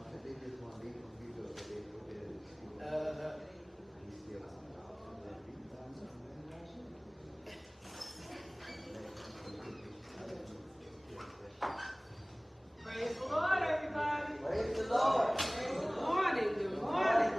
Uh, Praise the Lord, everybody. Praise the Lord. Good morning, good morning,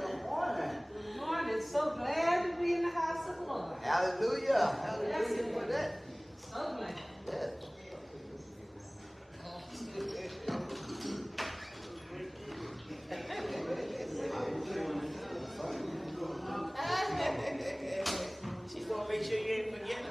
good morning. So glad to be in the house of the Lord. Hallelujah. Hallelujah for that. So glad. Yes. She's gonna make sure you ain't forget him.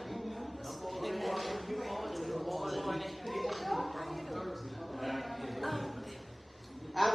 I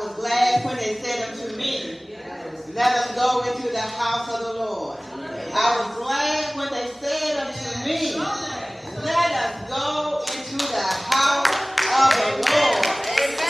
when they said unto me, Let us go into the house of the Lord. I was glad when they said unto me, Let us go into the house of the Lord.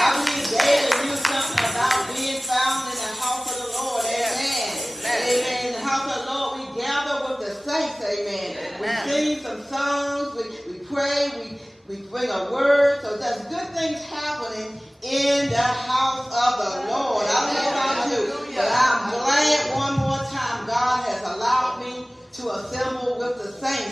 I believe David knew something about being found in the house of the Lord. Amen. Amen. In the house of the Lord, we gather with the saints. Amen. We sing some songs. We, we pray. We we bring a word, so there's good things happening in the house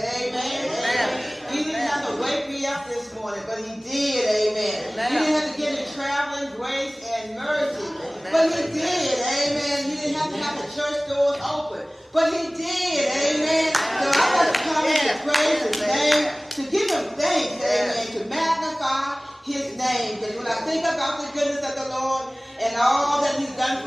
Amen. He didn't have to wake me up this morning, but he did. Amen. He didn't have to give me traveling grace and mercy, but he did. Amen. He didn't have to have the church doors open, but he did. Amen. So I want to come in to praise his name, to give him thanks. Amen. To magnify his name. Because when I think about the goodness of the Lord and all that he's done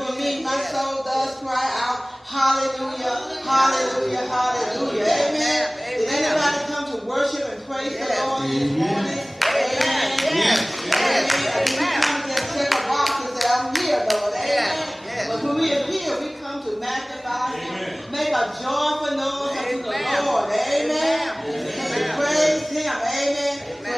for me, my soul does cry out, Hallelujah, hallelujah, hallelujah. Amen. Did anybody come to worship and praise the Lord this morning? Amen. Amen. And we come to just check a box and say, I'm here, Lord. Amen. But when we are here, we come to magnify him, make a joyful noise unto the Lord. Amen. And to praise him. Amen.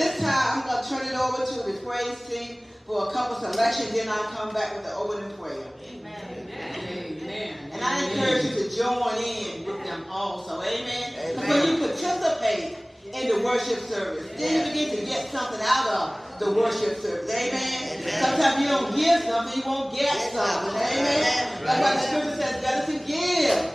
This time, I'm going to turn it over to the praise team for a couple selections, then I'll come back with the opening prayer. Amen. And I encourage you to join in with them also. Amen. Because when you participate in the worship service, then you begin to get something out of the worship service. Amen. Sometimes you don't give something, you won't get something. Amen. That's why the scripture says better to give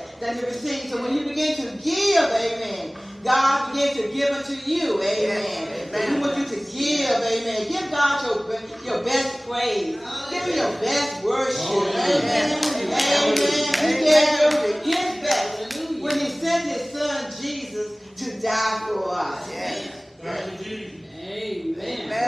than to receive. So when you begin to give, amen, God begins to give unto you. Amen. So we want you to give. Amen. Give God your, your best praise. Give him your best worship. Amen. Amen. He gave you his best when he sent his son Jesus to die for us. Amen.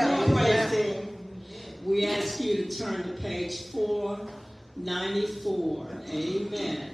Come on, praise team. We ask you to turn to page 494. Amen.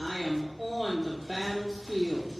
I am on the battlefield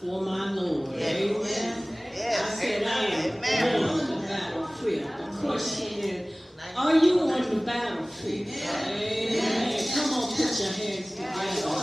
for my Lord. Amen. I said I am on the battlefield. The question is, are you on the battlefield? Amen. Come on, put your hands together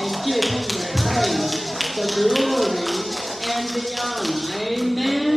and give him the praise, the glory, and the honor. Amen.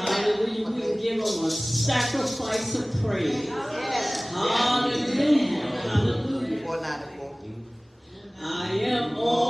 Hallelujah. We can give him a sacrifice of praise. Hallelujah. Hallelujah. I am on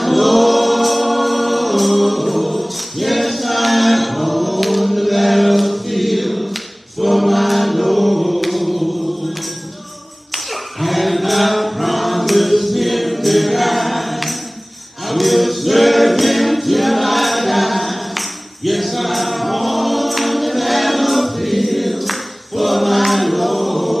I on the battlefield for my Lord.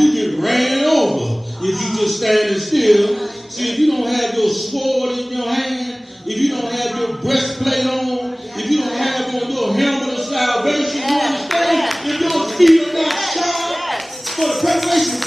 you get ran over if you just standing still. See, if you don't have your sword in your hand, if you don't have your breastplate on, if you don't have on your helmet of salvation, you understand? If your feet are not shod for the preparation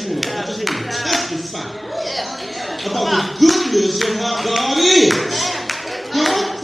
testimony. I just want to testify about the goodness of how God is. Huh?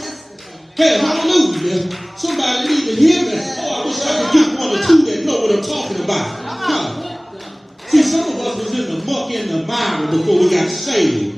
Hey, hallelujah. Somebody need to hear that. Oh, I wish I could get one or two that know what I'm talking about. Huh? See, some of us was in the muck in the mire before we got saved.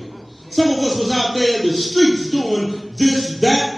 Some of us was out there in the streets doing this, that,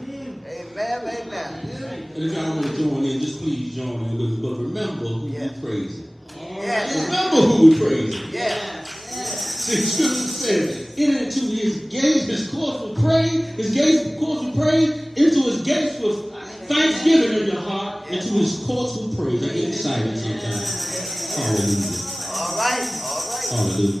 If y'all want to join in, just please join in with us. But remember who yes. we praising. Yes. Remember who we're praising. Yes. yes. Scripture says, enter into his gates, his courts with praise, his gates, his courts with praise, into his gates with thanksgiving in your heart, into his courts with praise. I get excited sometimes. Hallelujah. All right. All right. Hallelujah.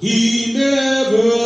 He never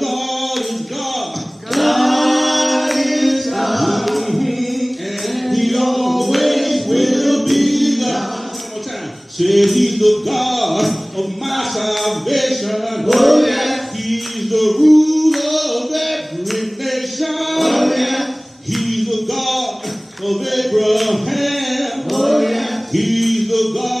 of Abraham. Oh, yeah. He's the God.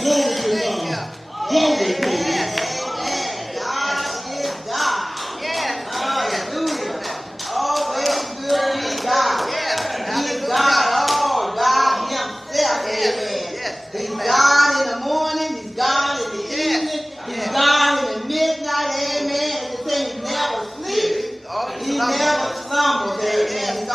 Glory to God. Glory to God.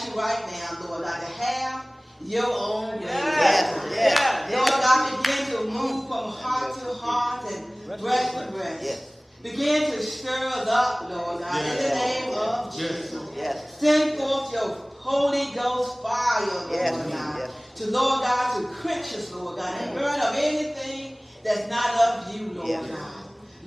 Ask you right now, Lord God, to have your own way. Yes, Lord God, begin to move from heart to heart and breath to breath. Yes. Begin to stir us up, Lord God, in the name of Jesus. Yes. Send forth your Holy Ghost fire, Lord Yes, God. yes. To Lord God, to quench us, Lord God, and burn up anything that's not of you, Lord Yes. God.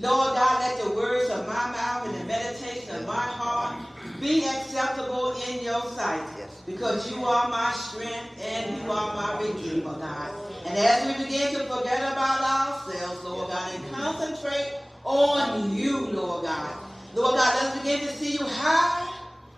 Lord God, let the words of my mouth and the meditation of my heart be acceptable in your sight. Because you are my strength and you are my redeemer, God. And as we begin to forget about ourselves, Lord God, and concentrate on you, Lord God. Lord God, let's begin to see you high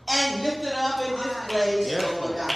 and lifted up in this place, Lord God.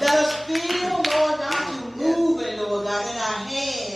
Let us feel, Lord God, you moving, Lord God, in our hands and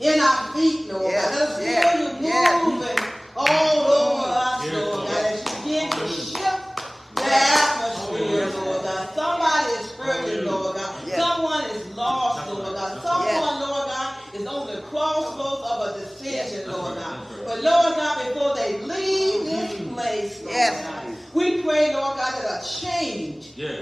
in our feet, Lord Yes, God. Let us feel yes, you yes. moving all over us, Lord God, as you begin to shift the atmosphere, Lord God. Somebody is hurting, Lord God. Yes. Someone is lost, Lord God. Someone, Lord God, is on the crossroads of a decision, Lord God. But Lord God, before they leave mm-hmm. this place, Lord Yes. God, we pray, Lord God, that a change Yes.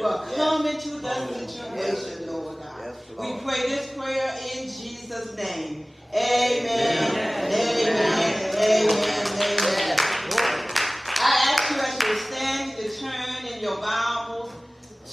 will come into the situation, Lord God. Yes, We pray this prayer in Jesus' name. Amen. Amen. Amen. Amen. I ask you as you stand to turn in your Bibles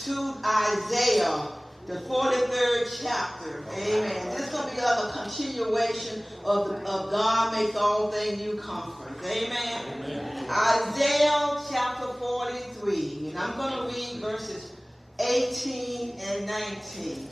to Isaiah, the 43rd chapter. Amen. This is going to be a continuation of, of God makes all things new conference. Amen. Isaiah chapter 43. And I'm going to read verses 18 and 19.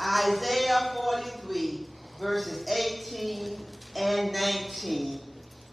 Isaiah 43, verses 18 and 19.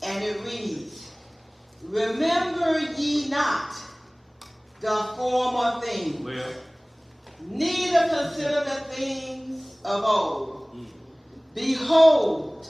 And it reads, Remember ye not the former things, Well, neither consider the things of old. Mm. Behold,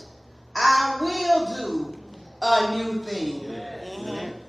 I will do a new thing.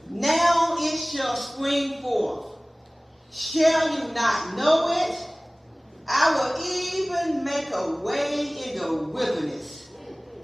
Now it shall spring forth. Shall you not know it? I will even make a way in the wilderness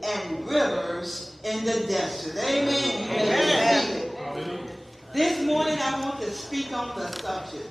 and rivers in the desert. Amen. Receive it. This morning I want to speak on the subject.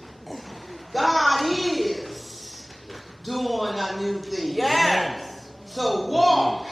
God is doing a new thing. Yes. So walk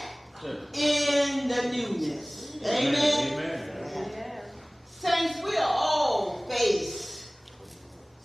in the newness. Amen. Amen. Saints, we are all faced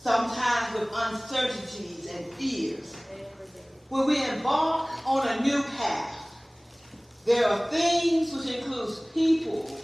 sometimes with uncertainties and fears. When we embark on a new path, there are things which includes people,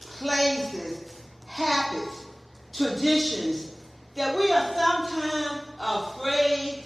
places, habits, traditions that we are sometimes afraid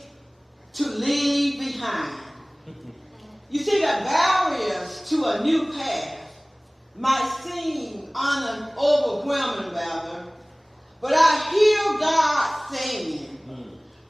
to leave behind. You see, the barriers to a new path might seem un- overwhelming, rather, but I hear God saying,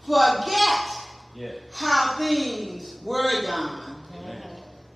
forget Yeah. how things were done Amen.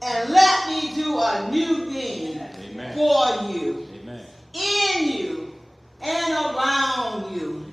and let me do a new thing Amen. for you, Amen. in you, and around you.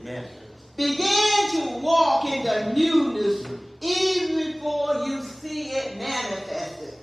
Begin to walk in the newness even before you see it manifested.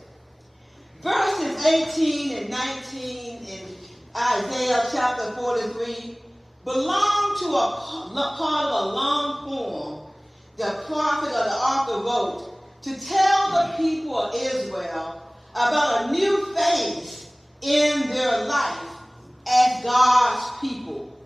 Verses 18 and 19 in Isaiah chapter 43 belong to a part of a long poem the prophet or the author wrote to tell the people of Israel about a new phase in their life as God's people.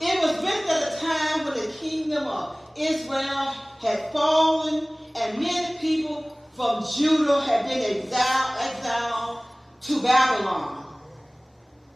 It was written at a time when the kingdom of Israel had fallen and many people from Judah had been exiled, exiled to Babylon.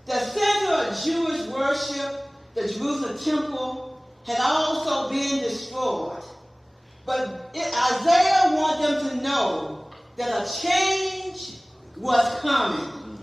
The center of Jewish worship, the Jerusalem temple, had also been destroyed. But it, Isaiah wanted them to know that a change was coming.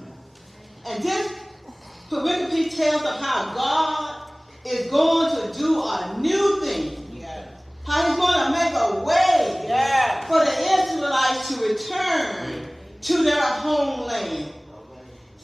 And this pericope tells of how God is going to do a new thing. How he's going to make a way for the Israelites to return to their homeland.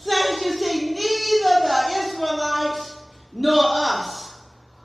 Saints, you see, neither the Israelites nor us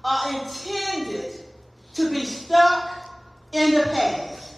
are intended to be stuck in the past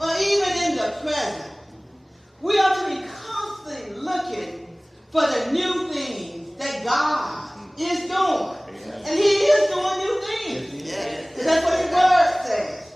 or even in the present. We are to be constantly looking for the new things that God is doing. And He is doing new things. Yes. That's what His Word says.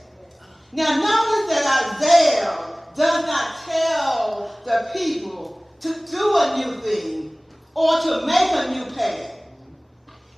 Now, notice that Isaiah does not tell the people to do a new thing or to make a new path.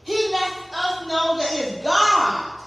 He lets us know that it's God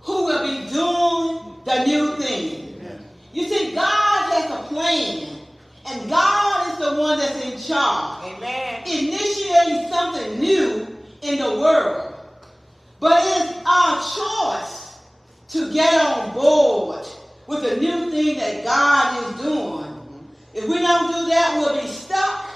who will be doing the new thing. You see, God has a plan, and God is the one that's in charge, Amen. initiating something new in the world. But it's our choice to get on board with the new thing that God is doing. If we don't do that, we'll be stuck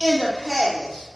in the past,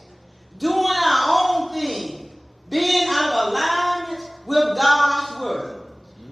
doing our own thing, being out of alignment with God's word.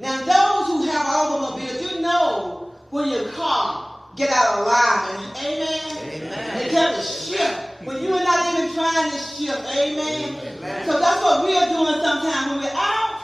Now, those who have automobiles, you know when your car get out of alignment. Amen. Amen. They tell to shift when you are not even trying to shift. Amen. Amen. So that's what we are doing sometimes when we're out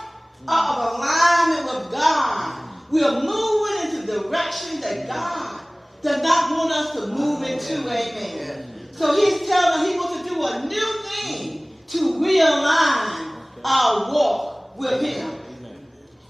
of alignment with God. We are moving into directions that God does not want us to move into. Amen. So he's telling us he wants to do a new thing to realign our walk with him.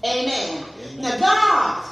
Amen. Now God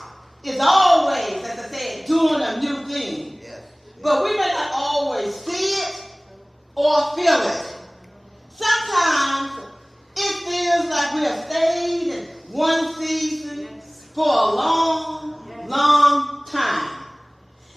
is always, as I said, doing a new thing. But we may not always see it or feel it. Sometimes it feels like we have stayed in one season for a long, long time.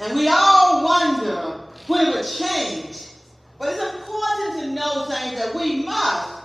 And we all wonder when it will change. But it's important to know, things that we must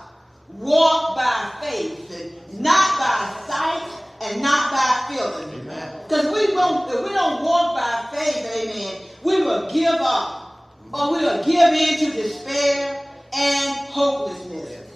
walk by faith and not by sight and not by feeling. Because we won't, if we don't walk by faith, amen, we will give up or we will give in to despair and hopelessness.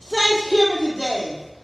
Saints, hear me today.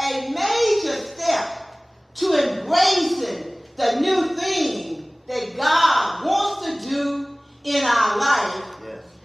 A major step to embracing the new thing that God wants to do in our life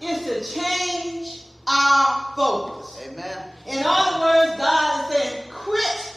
Yes. is to change our focus. Amen. In other words, God is saying, quit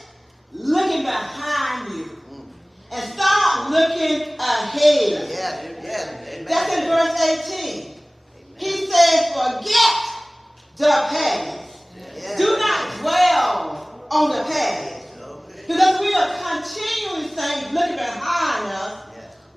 looking behind you Mm. and start looking ahead. Yes. Amen. That's in verse 18. He says, forget the past. Do not dwell on the past. Because we are continually saying, looking behind us.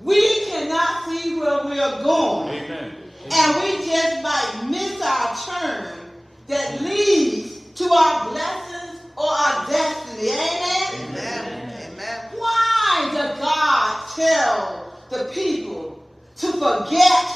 We cannot see where we are going. Amen. And we just might miss our turn that leads to our blessings or our destiny. Amen? Amen. Amen. Why does God tell the people to forget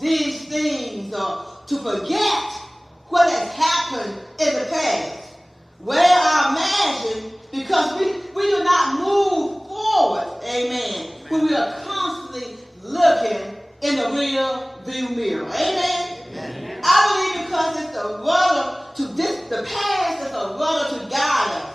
these things or to forget what has happened in the past? Well, I imagine because we, we do not move forward, amen, when we are constantly looking in the rear view mirror. Amen? Amen. I believe because it's a rudder to this, the past is a rudder to guide us.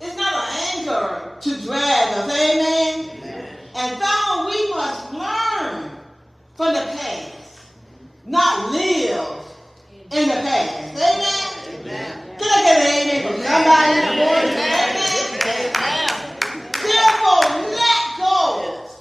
It's not an anchor to drag us. Amen. Amen. And so we must learn from the past, not live in the past. Amen. Amen. Can I get an amen from somebody this morning? Amen. Therefore,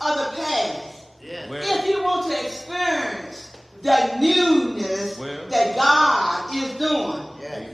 of the past Yes. if you want to experience the newness Well. that God is doing. Yes.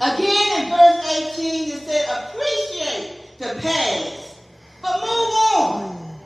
Again, in verse 18, it said, appreciate the past, but move on.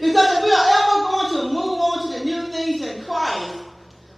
Because if we are ever going to move on to the new things in Christ,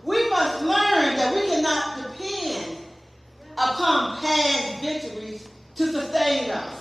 we must learn that we cannot depend upon past victories to sustain us.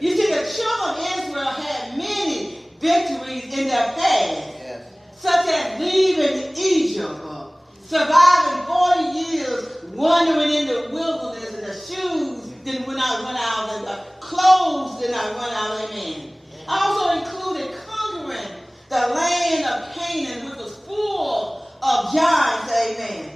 You see, the children of Israel had many victories in their past Yes. such as leaving Egypt, uh, surviving 40 years wandering in the wilderness, and the shoes didn't run out, run out, and the clothes did not run out, amen. I also included conquering the land of Canaan, which was full of giants, amen.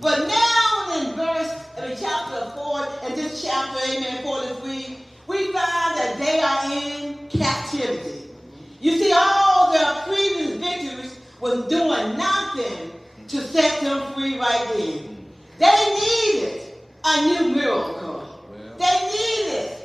But now in verse, I mean, chapter 4, in this chapter, amen, 43, we find that they are in captivity. You see, all their previous victories was doing nothing to set them free right then. They needed a new miracle. They needed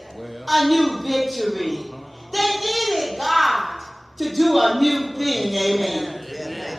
a new victory. They needed God to do a new thing. Amen.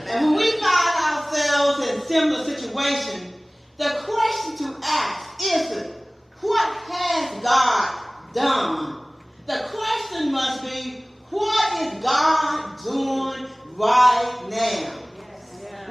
And when we find ourselves in similar situations, the question to ask isn't, what has God done? The question must be, what is God doing right now?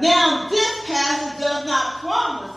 Now, this passage does not promise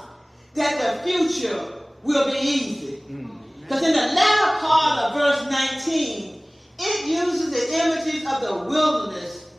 that the future will be easy. Mm. Because in the latter part of verse 19, it uses the images of the wilderness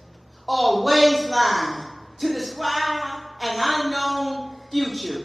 or wasteland to describe an unknown future.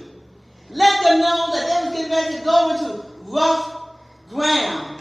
Let them know that they was getting ready to go into rough ground.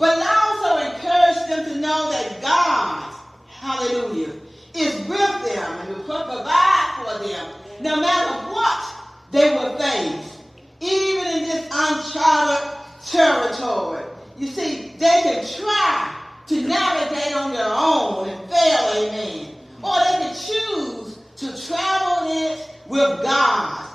But I also encourage them to know that God, hallelujah, is with them and will provide for them no matter what they will face, even in this uncharted territory. You see, they can try to navigate on their own and fail, amen. Or they can choose to travel it with God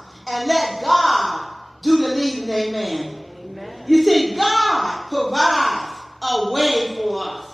and let God do the leading, amen. amen. You see, God provides a way for us.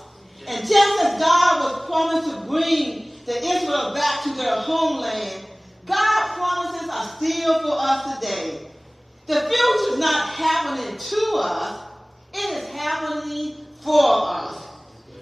And just as God was promised to bring the Israel back to their homeland, God promises are still for us today. The future is not happening to us, it is happening for us.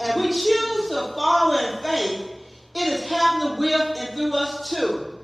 And we choose to follow in faith, it is happening with and through us too.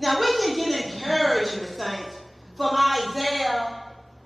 Now we can get encouragement, saints, from Isaiah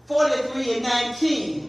43 and 19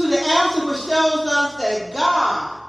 to the answer which shows us that God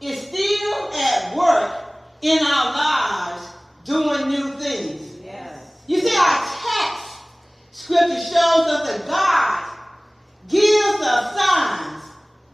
is still at work in our lives doing new things. Yes. You see, our text scripture shows us that God gives us signs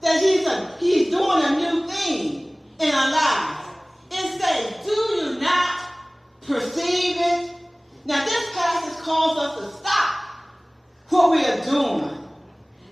that He's a, He's doing a new thing in our lives. It says, Do you not perceive it? Now, this passage calls us to stop what we are doing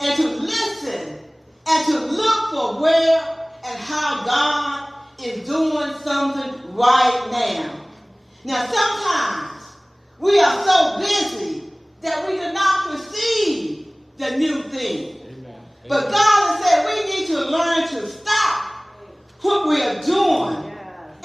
and to listen and to look for where and how God is doing something right now. Now, sometimes we are so busy that we do not perceive the new thing. Amen. But God has said we need to learn to stop what we are doing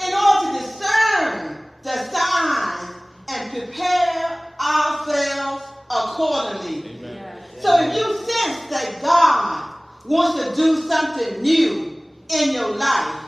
in order to discern the signs and prepare ourselves accordingly. Amen. So if you sense that God wants to do something new in your life,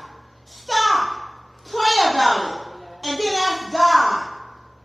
stop, pray about it, and then ask God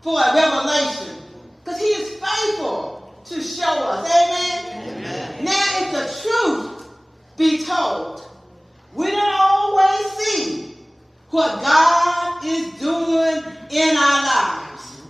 for a revelation. Because he is faithful to show us. Amen? Amen. Now, if the truth be told, we don't always see what God is doing in our lives.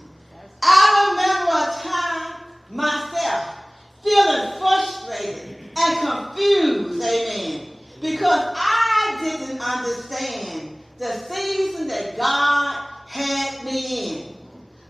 I remember a time myself feeling frustrated and confused, amen, because I didn't understand the season that God had me in.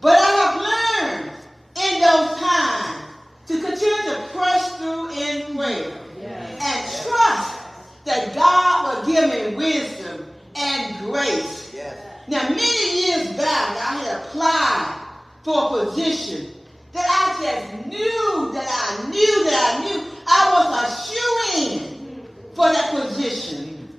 But I have learned in those times to continue to press through in prayer yes. and trust that God will give me wisdom and grace. Yes. Now, many years back, I had applied for a position that I just knew that I knew that I knew I was a shoe-in for that position.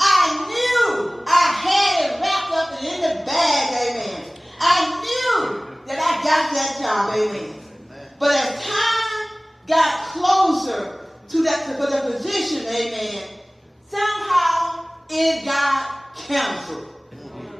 I knew I had it wrapped up and in the bag, amen. I knew that I got that job, amen. But as time got closer to that to the position, amen, somehow it got canceled.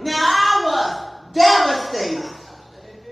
Now I was devastated.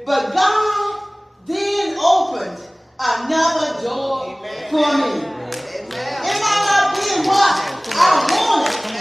But God then opened another door for me. It might not be what I wanted.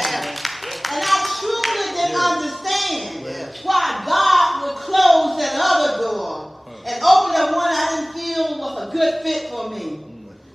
And I truly didn't understand why God would close that other door and open the one I didn't feel was a good fit for me.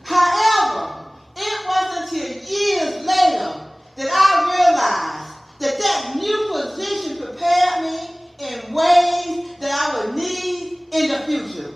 However, it wasn't until years later that I realized that that new position prepared me in ways that I would need in the future.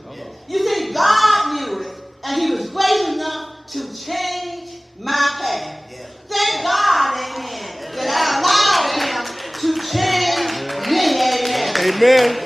You see, God knew it, and he was great enough to change my path. Thank God, amen, that I allowed him to change me, amen. Amen.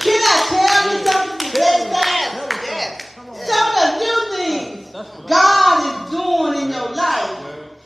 Can I tell you something today, Yes. Sam? Yes. Some of the new things God is doing in your life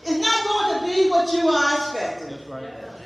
is not going to be what you are expecting.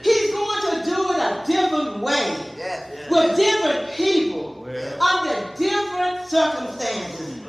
He's going to do it a different way Yes. with different people under different circumstances.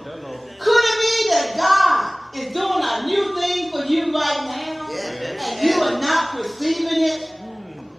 Could it be that God is doing a new thing for you right now and you are not perceiving it?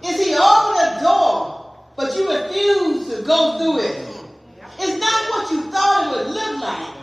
Is he opened the door, but you refuse to go through it? It's not what you thought it would look like.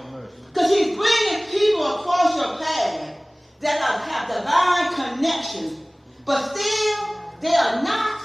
Because he's bringing people across your path that have divine connections, but still they are not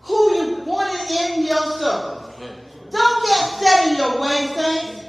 who you wanted in your circle. Don't get set in your ways, saints.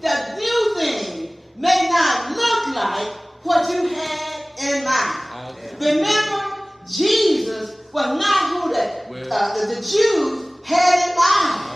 The new thing may not look like what you had in mind. Remember, Jesus was not who the, uh, the, the Jews had in mind.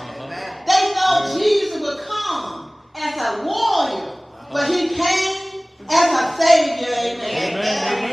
They thought Jesus would come as a warrior, but he came as a savior, amen.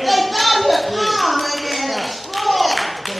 They thought he would come, amen, and destroy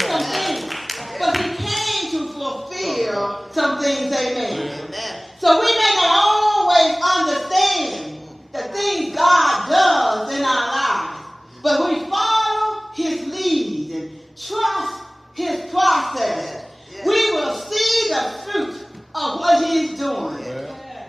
some things, but he came to fulfill some things, amen. Amen. So we may not always understand the things God does in our lives, but we follow his lead and trust his process. We will see the fruit of what he's doing.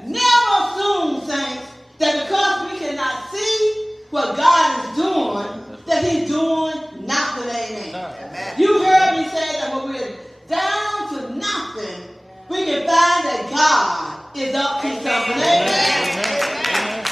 Never assume, saints, that because we cannot see what God is doing, that he's doing nothing, amen. Amen. You heard me say that when we're down to nothing, we can find that God is up to something. Amen.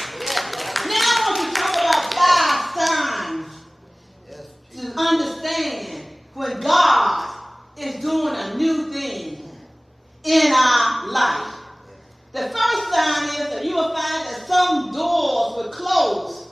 Now I want to talk about five signs to understand when God is doing a new thing in our life. The first sign is that you will find that some doors will close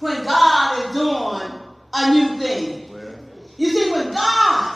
when God is doing a new thing. You see, when God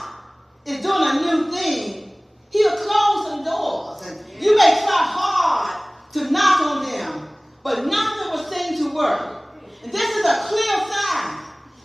is doing a new thing, He'll close some doors. And you may try hard to knock on them, but nothing will seem to work. And this is a clear sign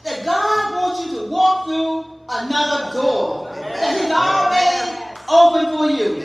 that God wants you to walk through another door that He's already open for you.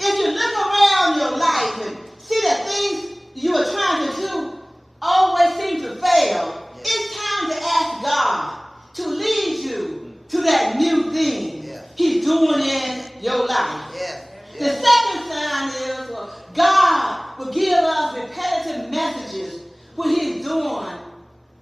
If you look around your life and see that things you are trying to do always seem to fail, it's time to ask God to lead you to that new thing. He's doing in your life. Yes. The second sign is well, God will give us repetitive messages when He's doing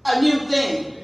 a new thing.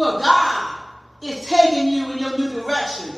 Where God is taking you in your new direction.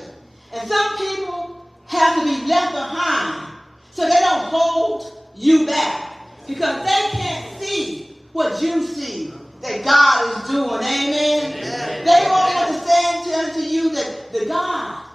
And some people have to be left behind so they don't hold you back because they can't see what you see that God is doing. Amen. Amen. They won't understand to, to you that the God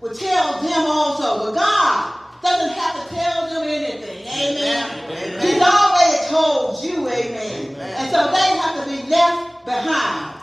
will tell them also. But God doesn't have to tell them anything. Amen. Amen. He's already told you, amen. Amen. And so they have to be left behind.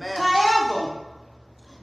Amen. However,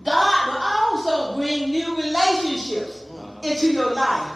God will also bring new relationships uh-huh. into your life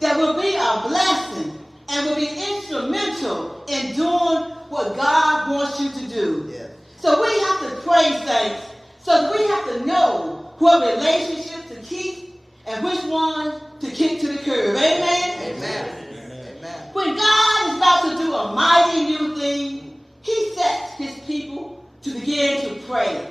that will be a blessing and will be instrumental in doing what God wants you to do. Yes. So we have to pray, saints. So we have to know what relationships to keep and which ones to kick to the curb. Amen? Amen. Amen. When God is about to do a mighty new thing, he sets his people to begin to pray.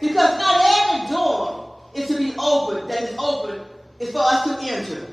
Because not every door is to be open that is open is for us to enter.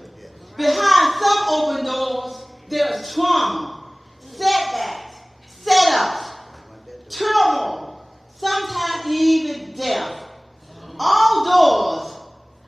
Behind some open doors, there is trauma, setbacks, setups, turmoil, sometimes even death. All doors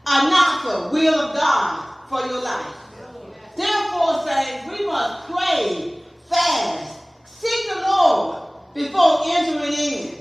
are not the will of God for your life. Therefore, saints, we must pray, fast, seek the Lord before entering in.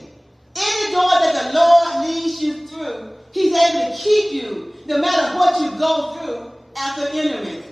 Any door that the Lord leads you through, He's able to keep you no matter what you go through after entering.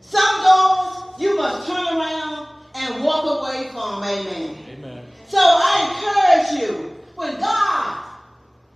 Some doors you must turn around and walk away from. Amen. Amen. So I encourage you, when God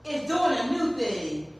is doing a new thing,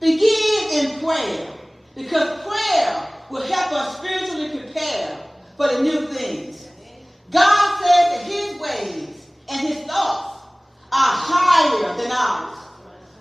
begin in prayer. Because prayer will help us spiritually prepare for the new things. God says that his ways and his thoughts are higher than ours.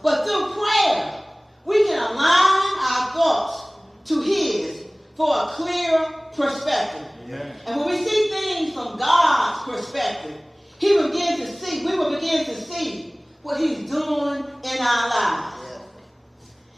But through prayer, we can align our thoughts to his for a clearer perspective. Amen. And when we see things from God's perspective, He will begin to see, we will begin to see what He's doing in our lives. Yes.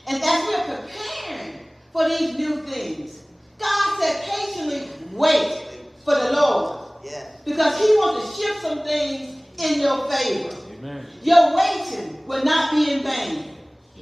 And as we're preparing for these new things, God said patiently wait for the Lord Yes. because He wants to shift some things in your favor. Amen. Your waiting will not be in vain.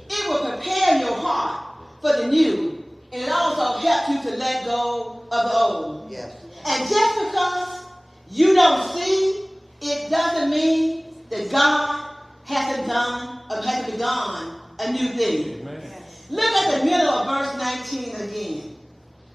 It will prepare your heart for the new, and it also helps you to let go of the old. Yes. And just because you don't see, it doesn't mean that God hasn't done or hasn't begun a new thing. Amen. Look at the middle of verse 19 again,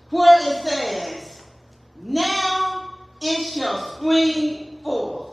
where it says, Now it shall spring forth.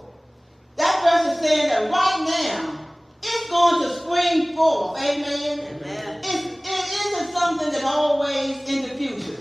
That verse is saying that right now, it's going to spring forth. Amen. Amen. It's, it isn't something that always in the future.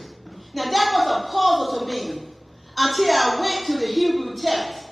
Now that was a puzzle to me until I went to the Hebrew text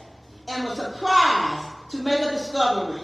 and was surprised to make a discovery.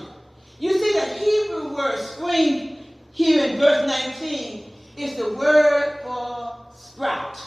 You see, the Hebrew word spring here in verse 19 is the word for sprout.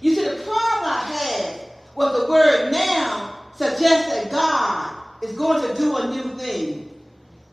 You see, the problem I had was the word now suggests that God is going to do a new thing.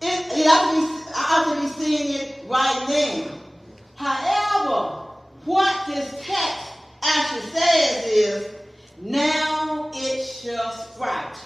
It, it to be, I ought to be seeing it right now. However, what this text actually says is, now it shall sprout.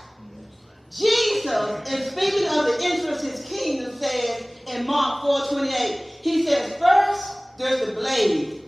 Jesus, in speaking of the interest of his kingdom, says in Mark 4:28, he says, first there's the blade,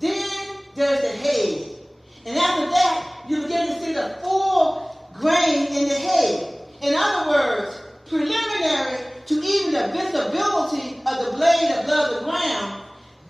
then there's the head. And after that, you begin to see the full grain in the head. In other words, preliminary to even the visibility of the blade above the ground,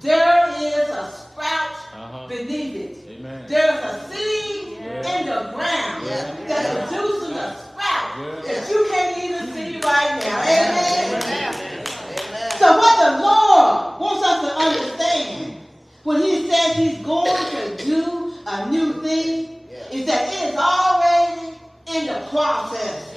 there is a sprout Uh-huh. beneath it. Amen. There's a seed Yeah. in the ground Yeah. that produces a sprout Yeah. that you can't even see right now. Amen. Amen. So what the Lord wants us to understand when he says he's going to do a new thing Yeah. is that it is already in the process.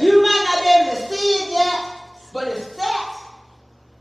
You might not be able to see it yet, but it's set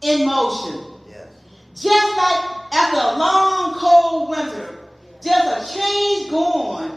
in motion. Yes. Just like after a long, cold winter, there's a change going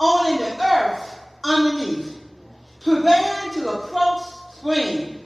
on in the earth underneath, preparing to approach spring.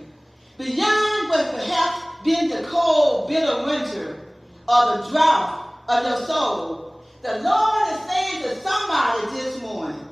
Beyond what perhaps been the cold, bitter winter or the drought of your soul, the Lord is saying to somebody this morning,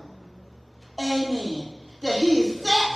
Amen, that He is set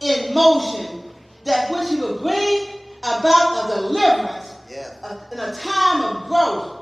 in motion that which He will bring about a deliverance Yeah. a- in a time of growth.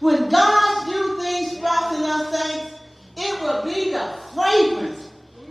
When God do things for us in our saints, it will be the fragrance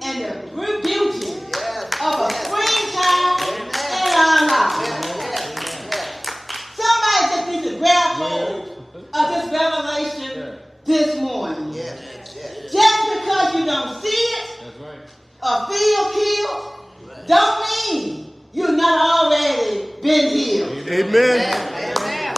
and the beauty Yes. of a yes. springtime in our lives. Yes. Yes. Somebody just needs to grab hold of this revelation this morning. Yes. Yes. Just because you don't see it That's right. or feel healed, don't mean you've not already been healed. Amen. Amen.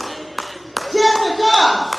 Just because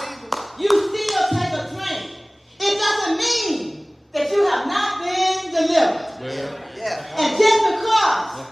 you still take a drink, it doesn't mean that you have not been delivered. Well, Yes. And just because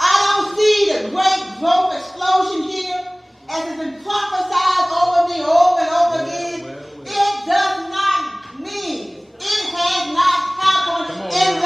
I don't see the great growth explosion here, as it's been prophesied over me over and over again, it does not mean it has not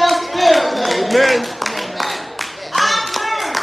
happened in the spirit. Amen. I've learned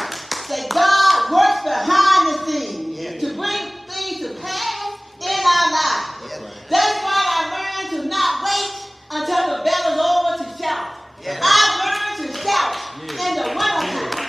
that God works behind the scenes to bring things to pass in our lives. That's why I learned to not wait until the battle's over to shout. I've oh, learned to shout in the wintertime.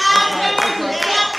I've learned to shout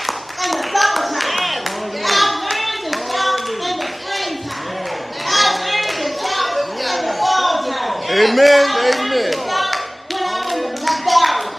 in the summertime. I've learned to shout in the springtime. I've learned to shout in the fall time. Amen. I've learned to Amen. shout when I'm in the valley.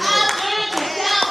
I've learned to shout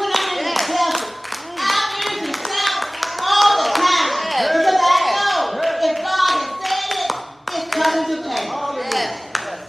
when I'm in the desert. I've learned to shout all the time because I know if God has said it, it's coming to pass. Yes.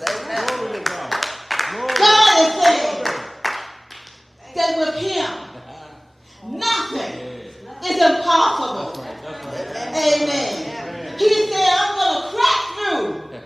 Amen. glory to God. Glory. God is saying that with Him, nothing is impossible. That's right. Amen. He said, I'm going to crack through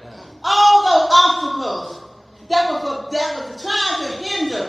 all those obstacles that were, that was trying to hinder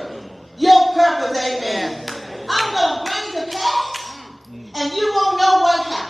your purpose. Amen. I'm going to bring it to pass, and you won't know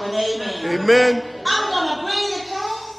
what happened. Amen. Amen. I'm going to bring it past,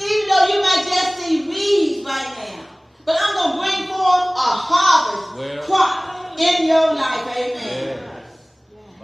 even though you might just see weeds right now. But I'm going to bring forth a harvest Well. crop in your life. Amen.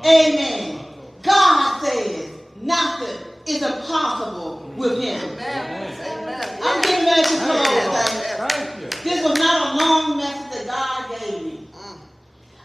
Amen. God says nothing is impossible with him. Amen. I'm getting ready to close. thanks. Thank you. This was not a long message that God gave me. Mm.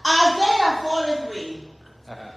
Isaiah 43, uh-huh.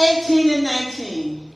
18 and 19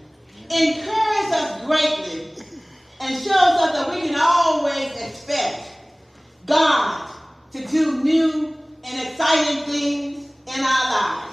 encourages us greatly and shows us that we can always expect God to do new and exciting things in our lives.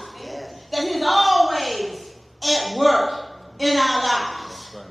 That He's always at work in our lives. Right.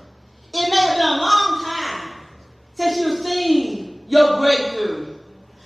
It may have been a long time since you've seen your breakthrough,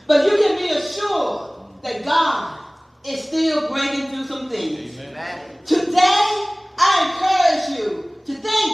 but you can be assured that God is still breaking through some things. Amen. Today, I encourage you to thank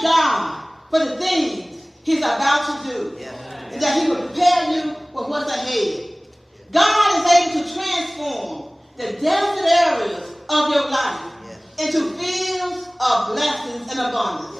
God for the things He's about to do, and that He will prepare you for what's ahead. God is able to transform the desert areas of your life into fields of blessings and abundance.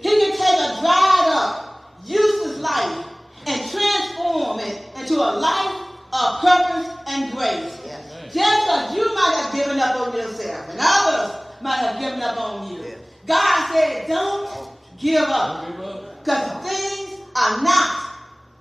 He can take a dried up, useless life and transform it into a life of purpose and grace. Yes. Just as you might have given up on yourself and others might have given up on you. God said, don't give up. Don't give up. Because things are not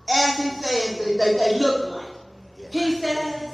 as he says they, they, they look like. He says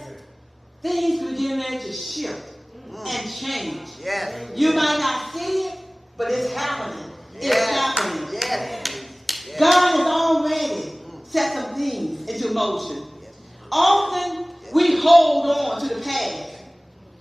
things begin to shift mm. and change. Yes. You might not see it, but it's happening. It's happening. Yes. Yes. God has already set some things into motion. Often we hold on to the past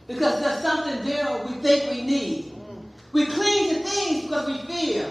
because there's something there we think we need. Mm. We cling to things because we fear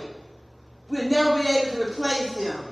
we'll never be able to replace them.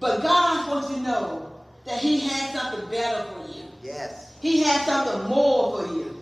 But God wants you to know that He has something better for you. Yes. He has something more for you.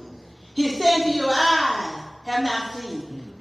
He's saying to your eyes have not seen,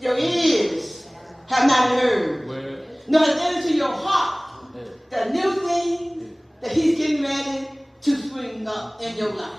your ears have not heard, Well, nor has entered into your heart the new thing that He's getting ready to spring up in your life.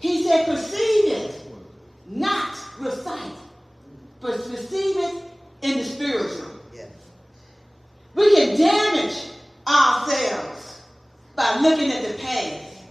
He said, perceive it, not with sight, but perceive it in the spiritual. We can damage ourselves by looking at the past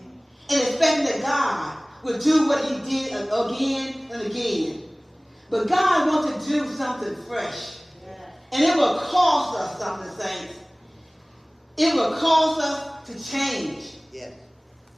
and expecting that God will do what he did again and again. But God wants to do something fresh. And it will cost us something, saints. It will cost us to change. Yes.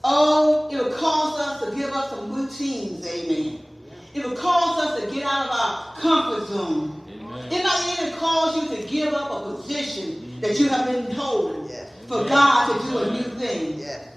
Oh, it will cause us to give up some routines, amen. It will cause us to get out of our comfort zone. Amen. It might even cause you to give up a position that you have been told Yes. for God to do a new thing. Yes.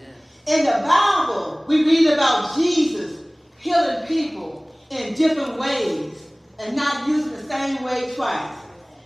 In the Bible, we read about Jesus healing people in different ways and not using the same way twice.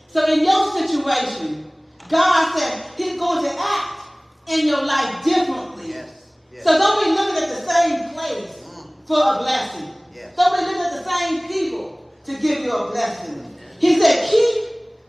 So in your situation, God said He's going to act in your life differently. Yes. Yes. So don't be looking at the same place mm. for a blessing. Yes. Don't be looking at the same people to give you a blessing. He said, keep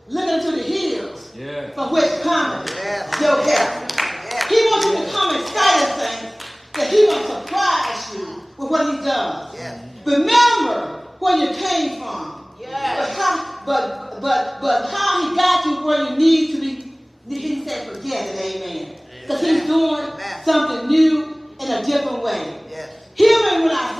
looking to the hills Yeah. from which cometh Yes. your help. Yes. He wants you to come excited things that he will surprise you with what he does. Yes. Remember where you came from. Yes. But how but but but how he got you where you need to be, he said forget it, amen. Because he's doing Amen. something new in a different way. Yes. Hear me when I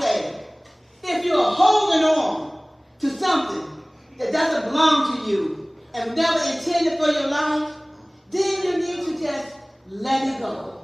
say, if you're holding on to something that doesn't belong to you and never intended for your life, then you need to just let it go.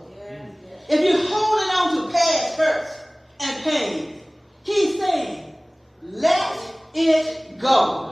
If you're holding on to past hurts and pain, he's saying, let it go.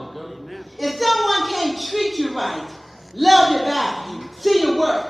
If someone can't treat you right, love you back, see your work,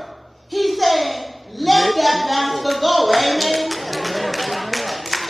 he's saying, let that bastard go. Amen.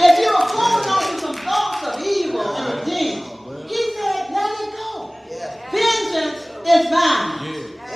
If you're holding on to some thoughts of evil and things, he said, let it go. Yes. Vengeance is mine.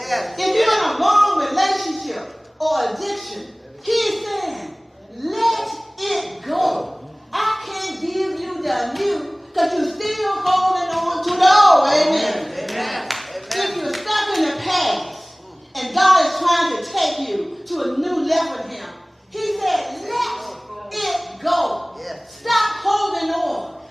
Yes. If you're in a wrong relationship or addiction, he's saying, let it go. I can't give you the new because you're still holding on to the old. Amen. Amen. If you're stuck in the past and God is trying to take you to a new level in Him, He said, let it go. Yes. Stop holding on.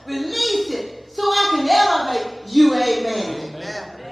Release it so I can elevate you. Amen. Amen.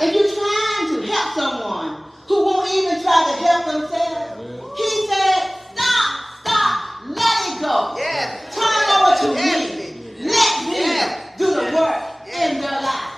If you're trying to help someone who won't even try to help themselves, he said, stop, stop, let it go. Yes. Turn it over to me. Let me do the work in their life.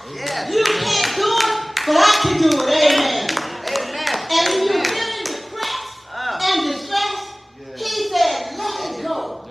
You can't do it, but I can do it. Amen. Amen. And if you're feeling depressed Uh. and distressed, he said, let it go.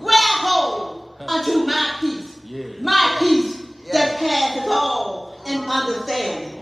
Grab hold unto my peace. Yeah. My peace Yeah. that passes all in understanding.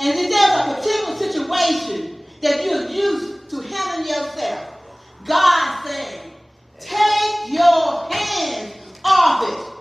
Yeah. And if there's a particular situation that you're used to handling yourself, God saying, take your hands off it.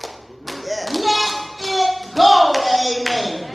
Yes. Let it go, amen.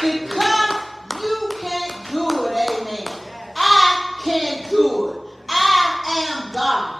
Because you can't do it, amen. I can't do it. I am God.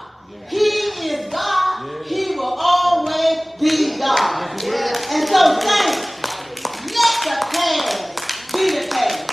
He is God. He will always be God. And so, saints, let the past be the past.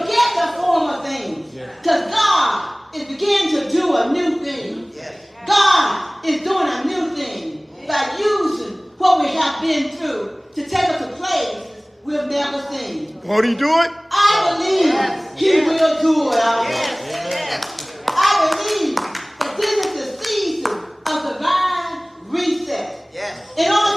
Forget the former things. Because God is beginning to do a new thing. Yes. God is doing a new thing by using what we have been through to take us to places we've never seen. Won't he do it? I believe He will do it. I Yes. Yes. I believe that this is the season of divine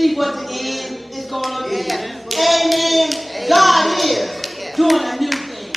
see what the end is going to be. Amen. Amen. God is doing a new thing.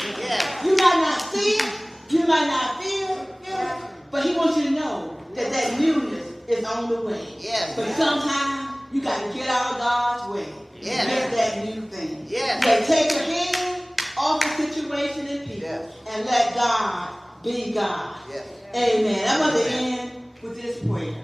You might not see it, you might not feel it, but He wants you to know that that newness is on the way. Yes. But sometimes you got to get out of God's way. Yes. get that new thing. Yes. Take your hand off the situation and people yes. and let God be God. Yes. Amen. I'm going to end with this prayer.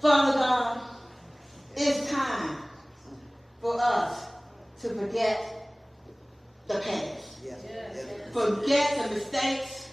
Father God, it's time for us to forget the past. Yes. Yes. Forget the mistakes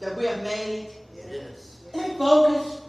that we have made Yes. and focus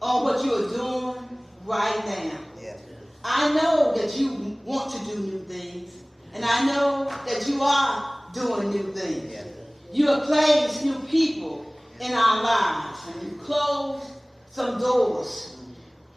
on what you are doing right now. Yes. I know that you want to do new things, and I know that you are doing new things. Yes. You have placed new people in our lives, and you closed some doors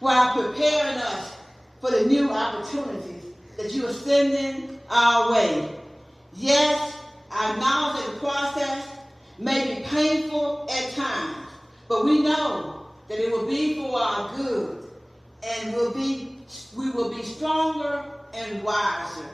while preparing us for the new opportunities that you are sending our way. Yes, I acknowledge that the process may be painful at times, but we know that it will be for our good, and will be we will be stronger and wiser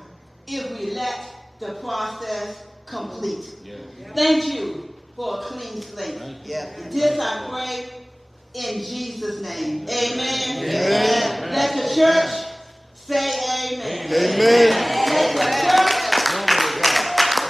if we let the process complete. Yeah. Thank you for a clean slate. Yes. This I pray in Jesus' name. Amen. Amen. Let the church say amen. Amen. Let the church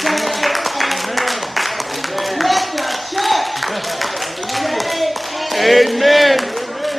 say amen. Let the church say amen. Amen.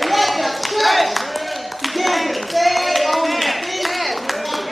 Let the church begin to stay on the feet and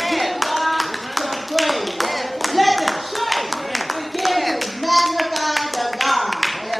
give God some praise. Let the church begin to magnify the God.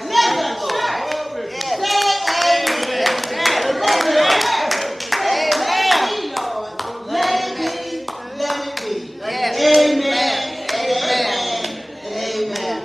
Let the church Yes. say amen. Let the church say, let it be, Lord. Let it be, let it be. Yes. Amen. Amen. Amen. Amen.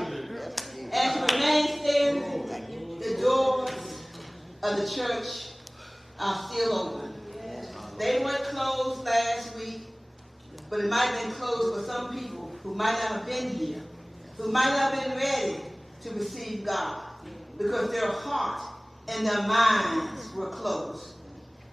As we remain standing, the doors of the church are still open. They weren't closed last week, but it might have been closed for some people who might not have been here, who might not have been ready to receive God because their heart and their minds were closed.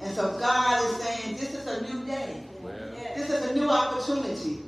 And so God is saying, this is a new day. This is a new opportunity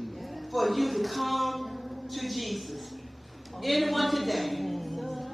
for you to come to Jesus. Anyone today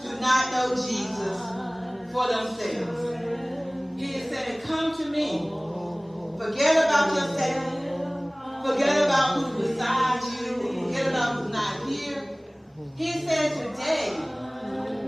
do not know Jesus for themselves. He is saying, come to me. Forget about yourself. Forget about who's beside you. Forget about who's not here. He said today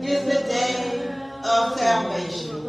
is the day of salvation.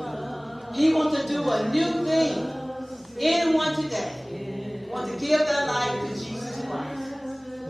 He wants to do a new thing. Anyone today wants to give their life to Jesus Christ.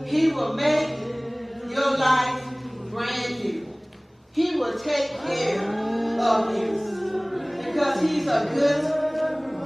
He will make your life brand new. He will take care of you because he's a good,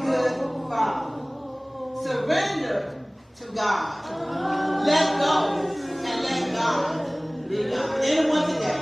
good father. Surrender to God. Let go and let God. Anyone today,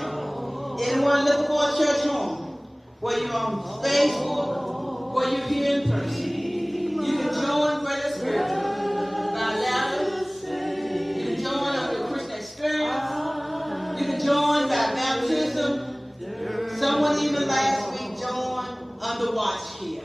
anyone looking for a church home, where you're on Facebook, where you're here in person, you can join Brother Spirit by ladder. You can join under the Christian experience. You can join by baptism. Someone even last week joined under watch here.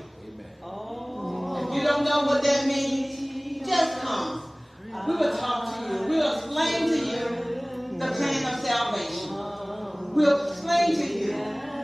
If you don't know what that means, just come. We will talk to you. We'll explain to you the plan salvation. We'll explain to you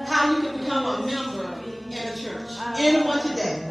how you can become a member in a church. Anyone today?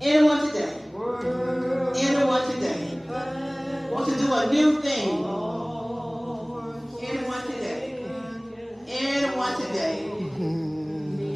Anyone today? Anyone today? Want to do a new thing? Anyone today? Anyone today?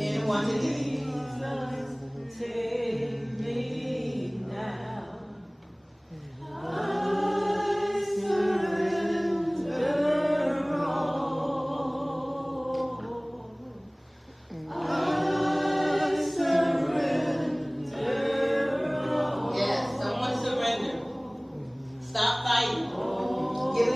Anyone today?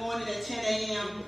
Morning at 10 a.m.,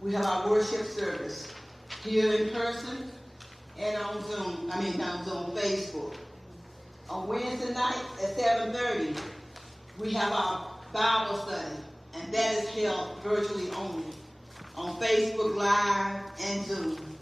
we have our worship service here in person and on Zoom, I mean, on Zoom, Facebook. On Wednesday night at 7.30, we have our Bible study, and that is held virtually only on Facebook Live and Zoom.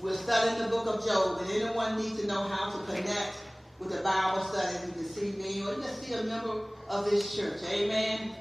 We're studying the book of Job, and anyone needs to know how to connect with the Bible study, you can see me or you can see a member of this church. Amen.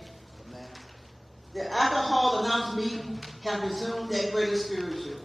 The Alcoholics Anonymous meeting have resumed their greater spiritual.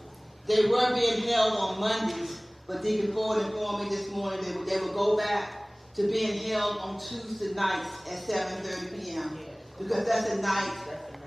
They were being held on Mondays, but Deacon Ford informed me this morning they would, they would go back to being held on Tuesday nights at 7.30 p.m. Because that's the night,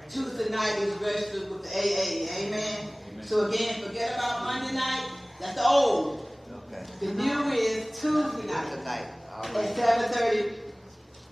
Tuesday night is registered with the AA. Amen. So again, forget about Monday night. That's the old. Okay. The new is Tuesday night night. All at seven thirty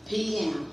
PM.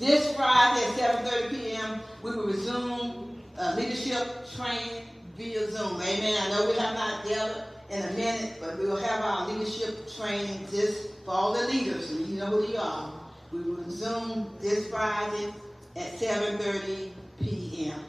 This Friday at seven thirty PM, we will resume, uh, leadership training via Zoom. Amen. I know we have not gathered in a minute, but we will have our leadership training just for all the leaders, and you know who you are. We will resume this Friday at seven thirty PM.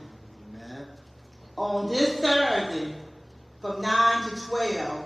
Amen. On this Thursday, from 9 to 12,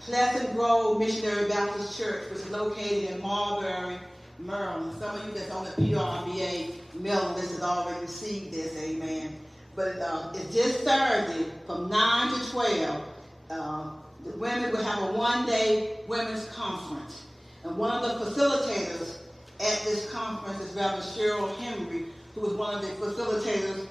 Pleasant Grove Missionary Baptist Church, is located in Marbury, Maryland. Some of you that's on the PRBA mailing list has already received this, amen. But uh, it's this Thursday, from 9 to 12, uh, the women will have a one-day women's conference. And one of the facilitators at this conference is Reverend Cheryl Henry, who is one of the facilitators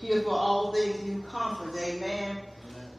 here for All Things New Conference, amen.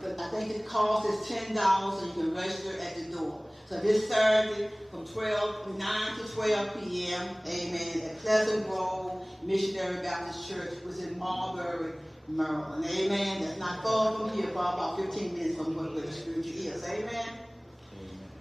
But I think the cost is ten dollars, and you can register at the door. So this Thursday, from twelve, nine to twelve P.M., amen, at Pleasant Grove Missionary Baptist Church, was in Marbury, Maryland, amen. That's not far from here, about fifteen minutes from where the spiritual is, amen.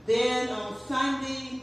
Then on Sunday,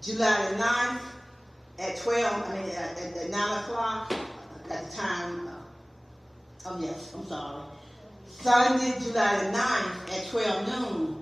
July the 9th, at twelve, I mean, at, at, at nine o'clock, at the time, oh yes, I'm sorry. Sunday, July the 9th, at twelve noon,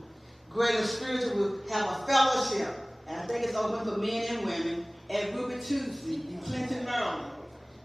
Greater Spiritual will have a fellowship, and I think it's open for men and women, at Ruby Tuesday in Clinton, Maryland.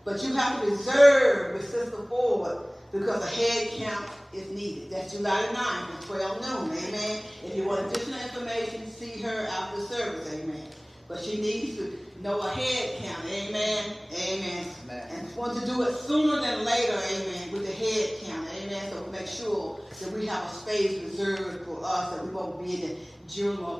But you have to reserve with Sister Ford because a head count is needed. That's July the 9th at 12 noon, amen. If you want additional information, see her after service, amen. But she needs to know a head count, amen, amen. Amen. And want to do it sooner than later, amen, with the head count, So make sure that we have a space reserved for us, that we won't be in the general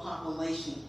population.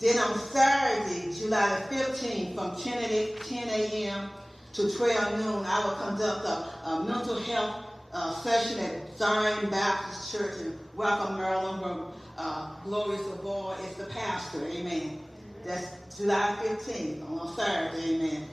Then on Saturday, July the 15th, from 10 a- 10 a.m. to 12 noon, I will conduct a, a mental health uh, session at Zion Baptist Church in Welcome, Maryland, where uh, Gloria Savoy is the pastor. Amen. That's July 15th on Saturday. Amen.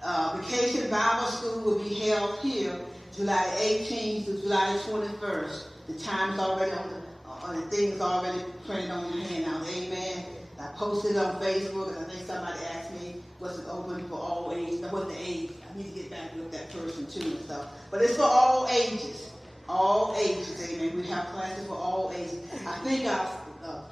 Uh, Vacation Bible School will be held here July 18th to July 21st. The time's already on the, on the thing's already printed on your handout. Amen. I posted on Facebook, and I think somebody asked me, was it open for all ages? What the age? I need to get back with that person too and stuff. But it's for all ages. All ages, amen. We have classes for all ages. I think our uh,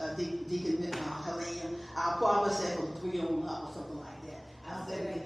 uh, De- Deacon uh, Helene, our probably said from three on up or something like that. I don't think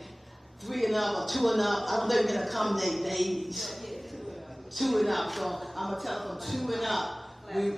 three and up or two and up. I don't think we're gonna accommodate babies. Two and up. So I'm gonna tell them two and up. We,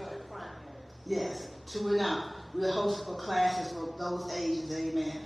Yes, two and up. We're hosting for classes for those ages, amen.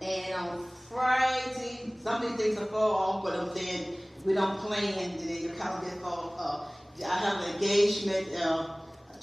And on Friday, some of these things are fall off, but I'm saying we don't plan, and then your calendar fall off. I have an engagement, uh,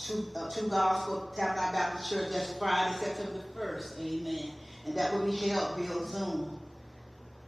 True, uh, True Gospel Tabernacle Baptist Church, that's Friday, September first, amen. And that will be held via Zoom.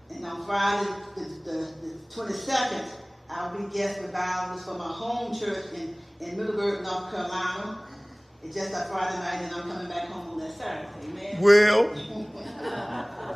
And on Friday, the, the, the 22nd, I'll be guest revivalist for my home church in, in Middleburg, North Carolina. It's just a Friday night, and I'm coming back home on that Saturday. Amen. Well,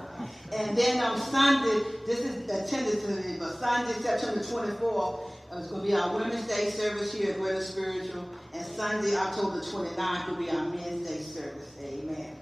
And then on Sunday, this is attended tentatively, but Sunday, September 24th, uh, it's going to be our Women's Day service here at Greater Spiritual, and Sunday, October 29th, will be our Men's Day service. Amen.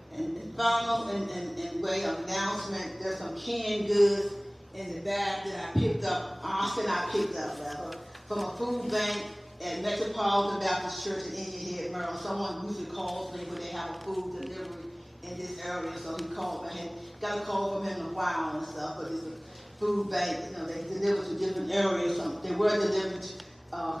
And and final and, and, and way of announcement, there's some canned goods in the bag that I picked up, Austin I picked up, rather, from a food bank at Metropolitan Baptist Church in Indian Head, Maryland. Someone usually calls me when they have a food delivery in this area, so he called, had, got a call from him in a while and stuff, but it's a food bank, you know, they deliver to different areas, they were delivered, uh,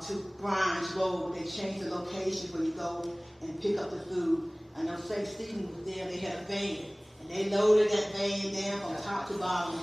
to Grimes Road, they changed the location where you go and pick up the food. I know St. Stephen was there, they had a van, and they loaded that van down from top to bottom,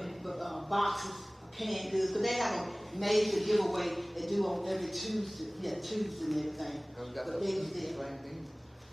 uh, boxes of canned goods, because they have a major giveaway they do on every Tuesday, yeah, Tuesday and everything. Got But the they peas was and there. beans.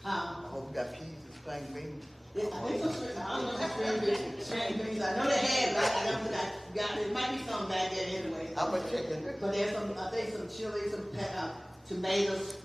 Uh, I hope you got peas and string beans. yeah, I think some, string- I don't know some beans, beans, I know they had, but I don't think I got, there might be some back there anyway. How much chicken? But there's some, I think some chili, some, uh, tomatoes,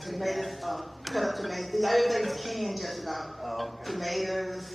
tomatoes, uh, cut up tomatoes, everything's canned just about. Oh, okay. Tomatoes,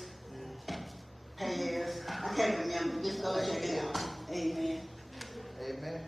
pears, I can't remember, just go check it out, amen. Amen.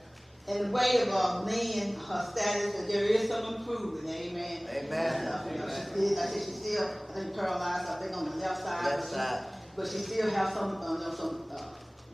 In the way of, uh, Lynn, her status, there is some improvement, amen. Amen. You know, she still, I think she's still, I think paralyzed, I think on the left side. Left side. But she still have some, uh, you know, some, uh,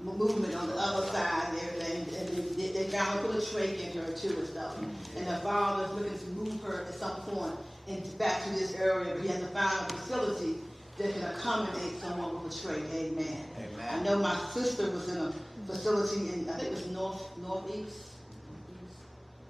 movement on the other side and everything, and they, they found put a trach in her too and stuff. And her father's looking to move her at some point into, back to this area, but he has to find a facility that can accommodate someone with a trach, amen. I know my sister was in a facility in, I think it was north, northeast,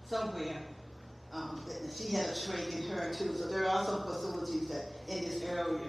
somewhere. Um, she had a trach in her too, so there are some facilities that, in this area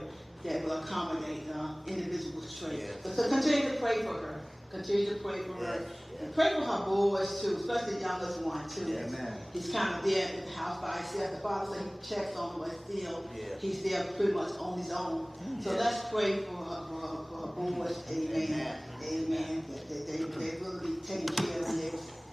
that will accommodate, uh, individuals' trach. Yes. But so continue to pray for her, continue to pray for her, Yes, and pray for her boys too, especially the youngest one too. yes. Amen. He's kind of there in the house by himself, the father said he checks on him, but still, Yes. he's there pretty much on his own. Mm. So Yes. let's pray for her, for her, for her boys, amen, Amen. amen, that they, they, they will be taken care of, they,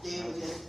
they will just,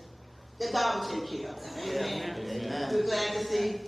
that God will take care of them, amen. Amen. We're glad to see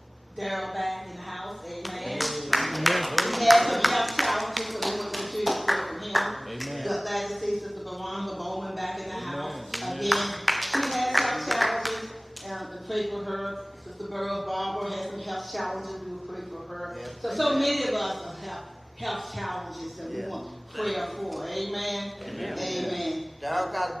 Daryl back in the house, amen. Amen. He had some health challenges, so we want to continue to pray for him. Amen. Just glad to see Sister Veronica Bowman back in the house Amen. Again. She has health challenges, and we pray for her. Sister Burroughs Barbara has some health challenges, we will pray for her. Yes. So, so many of us have health challenges that we want prayer for, amen? Amen. Amen. Darryl got a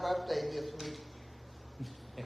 birthday this week.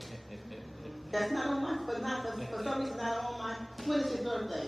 That's not on my, but not, for, for some reason not on my, when is your birthday?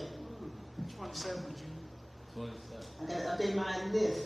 Twenty-seven June. I gotta update my list.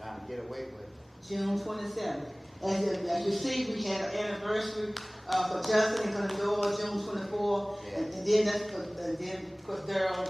Trying to get away with it. June twenty-seventh. As, you- as you see, we had an anniversary, uh, for Justin and Glendora, June twenty-four. And, and then that's for, and then, of course, Daryl,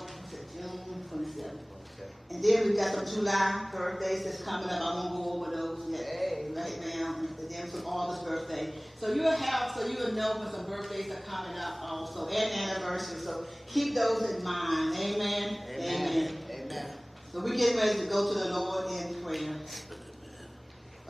June twenty-seventh. Okay. And then we got some July birthdays that's coming up, I won't go over those yet. Hey. Right now, and then some August birthday. So you'll have, so you'll know when some birthdays are coming up also, and anniversaries, so keep those in mind, amen? Amen. Amen. So we're getting ready to go to the Lord in prayer.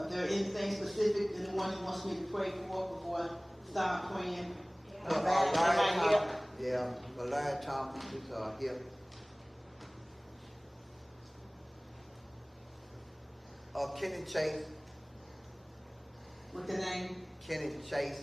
Are there anything specific anyone wants me to pray for before I start praying? Uh, Everybody- Larry everybody yeah, but Larry Thompson is, uh, here. Uh, Kenny Chase, What's the name? Kenny Chase,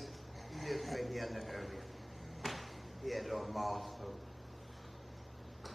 he just been here in the area. He had a little mouse, so.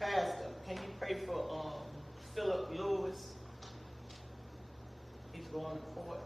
Pastor, can you pray for, um, Philip Lewis? He's going to court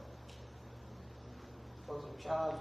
for some charges.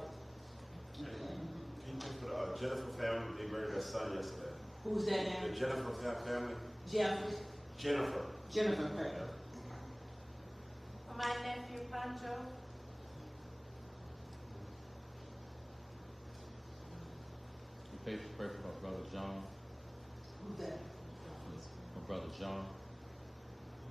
Okay. Can you pray for the uh, Jennifer family? They buried their son yesterday. Who's that now? The Jennifer fa- family? Jeffrey, Jennifer. Jennifer, pray. Yeah. My nephew Pancho, Pray pray for my brother John, Who's that? my brother John.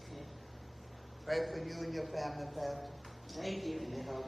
Okay. Pray for you and your family, Pastor. Thank you. You know,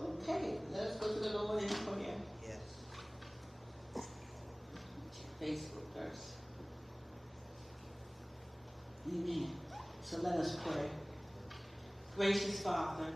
Okay, let us go to the Lord in prayer. yes. Facebook first. Amen. So let us pray. Gracious Father,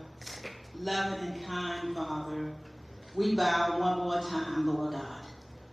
loving and kind Father, we bow one more time, Lord God,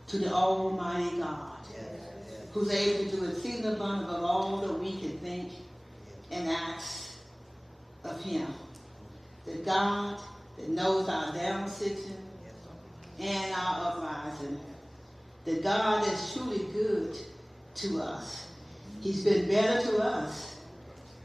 to the Almighty God, Yes, yes, who's able to do exceeding abundant of all that we can think and ask of Him. The God that knows our down sitting and our uprising. The God that's truly good to us. He's been better to us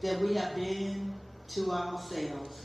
than we have been to ourselves.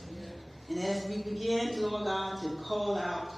And as we begin, to Lord God, to call out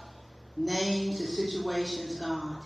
names and situations, God,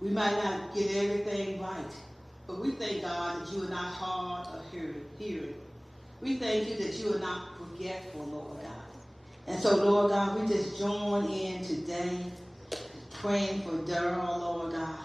we might not get everything right, but we thank God that you are not hard of hearing. We thank you that you are not forgetful, Lord God. And so, Lord God, we just join in today praying for Daryl, Lord God.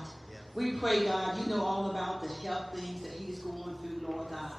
We pray, God, you know all about the health things that he's going through, Lord God.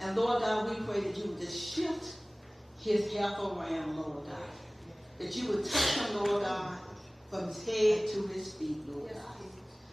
And Lord God, we pray that you would just shift his health around, Lord God. That you would touch him, Lord God, from his head to his feet, Lord God.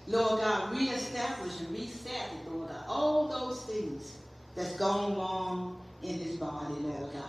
Lord God, reestablish and reset, Lord God, all those things that's gone wrong in his body, Lord God.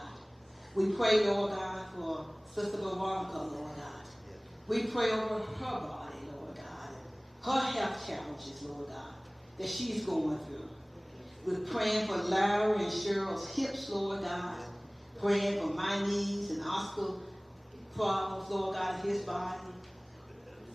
We pray, Lord God, for Sister Veronica, Lord God. We pray over her body, Lord God, her health challenges, Lord God, that she's going through. We're praying for Larry and Cheryl's hips, Lord God. Praying for my knees and Oscar problems, Lord God, in his body.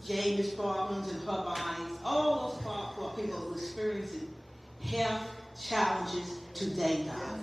Jamie's problems and her body. All those problems, people who are experiencing health challenges today, God.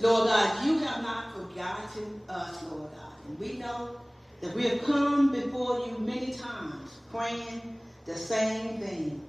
Lord God, you have not forgotten us, Lord God. And we know that we have come before you many times praying the same thing.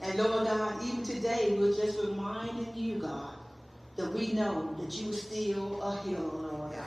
And Lord God, even today, we're just reminding you, God, that we know that you are still a healer, Lord God.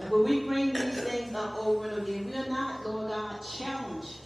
And when we bring these things up over and again, we are not, Lord God, challenged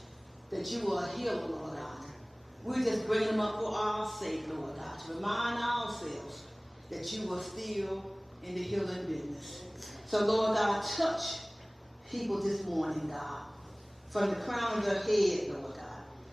that you are a healer, Lord God. We just bring them up for our sake, Lord God, to remind ourselves that you are still in the healing business. So, Lord God, touch people this morning, God, from the crown of their head, Lord God.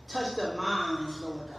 Touch their minds, Lord God.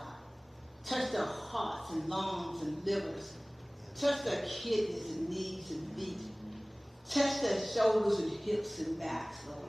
Touch their hearts and lungs and livers. Touch their kidneys and knees and feet. Touch their shoulders and hips and backs, Lord.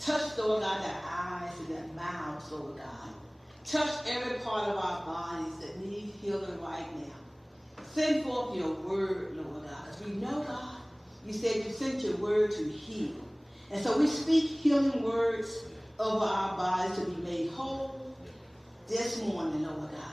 Touch, Lord God, their eyes and their mouths, Lord God. Touch every part of our bodies that need healing right now. Send forth your word, Lord God, because we know, God, you said you sent your word to heal. And so we speak healing words over our bodies to be made whole this morning, Lord God.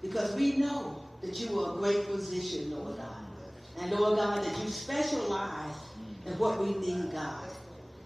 Because we know that you are a great physician, Lord God. And Lord God, that you specialize in what we need, God.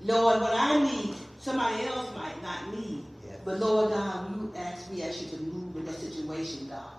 Lord, what I need, somebody else might not need. But Lord God, you ask, we ask you to move in that situation, God.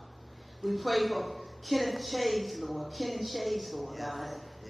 We pray for Kenneth Chase, Lord, Kenneth Chase, Lord God,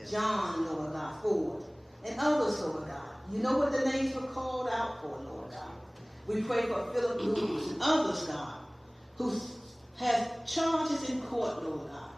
John, Lord God, Ford, and others, Lord God. You know what the names were called out for, Lord God. We pray for Philip Lewis and others, God, who have charges in court, Lord God.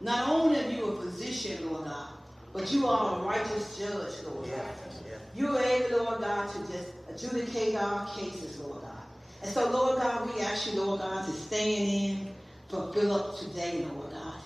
Not only are you a physician, Lord God, but you are a righteous judge, Lord God. You are able, Lord God, to just adjudicate our cases, Lord God. And so, Lord God, we ask you, Lord God, to stand in for Philip today, Lord God.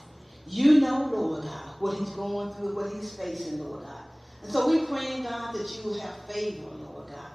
You know, Lord God, what he's going through, what he's facing, Lord God. And so we pray, God, that you will have favor, Lord God.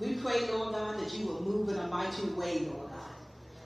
We pray, Lord God, that you will move in a mighty way, Lord God.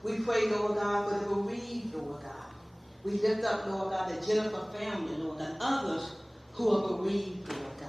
We pray, Lord God, for the bereaved, Lord God. We lift up, Lord God, the Jennifer family, Lord God, and others who are bereaved, Lord God.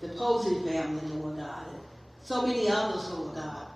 The Posey family, Lord God. And so many others, Lord God.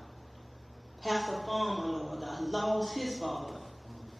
Pastor Farmer, Lord God, lost his father.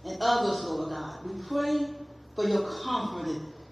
And others, Lord God. We pray for your comfort,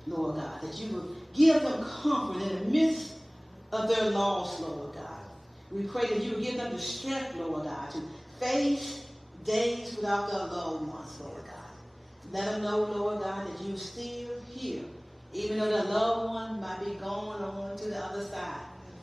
Lord God, that you will give them comfort in the midst of their loss, Lord God. We pray that you will give them the strength, Lord God, to face days without their loved ones, Lord God. Let them know, Lord God, that you're still here, even though their loved one might be going on to the other side.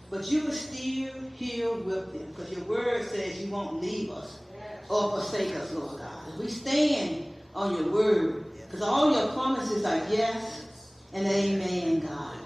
But you are still here with them, because your word says you won't leave us or forsake us, Lord God. We stand on your word, because all your promises are yes and amen, God.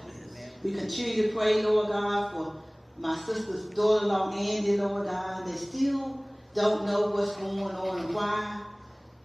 We continue to pray, Lord God, for my sister's daughter-in-law, Andy, Lord God. They still don't know what's going on and why.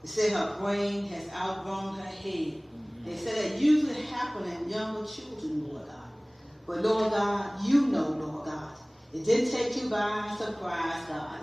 They said her brain has outgrown her head. They said that usually happens in younger children, Lord God. But Lord God, you know, Lord God. It didn't take you by surprise, God.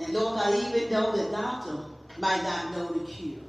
And Lord God, even though the doctor might not know the cure,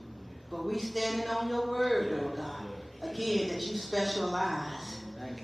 but we standing on your word, Lord God. Again, that you specialize,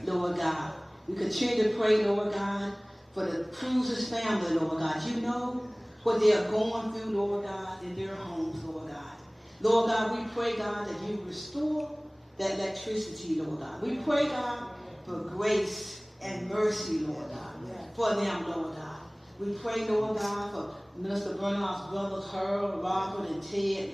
Lord God. We continue to pray, Lord God, for the Cruises family, Lord God. You know what they are going through, Lord God, in their homes, Lord God. Lord God, we pray, God, that you restore that electricity, Lord God. We pray, God, for grace and mercy, Lord God, for them, Lord God. We pray, Lord God, for Minister Bernard's brothers, Harold, Robert, and Ted,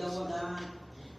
Lord God.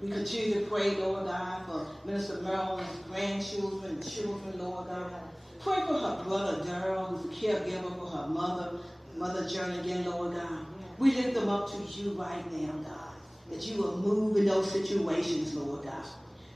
We continue to pray, Lord God, for Minister Marilyn's grandchildren and children, Lord God. Pray for her brother Daryl, who's a caregiver for her mother, Mother Jernigan, Lord God. We lift them up to you right now, God, that you will move in those situations, Lord God.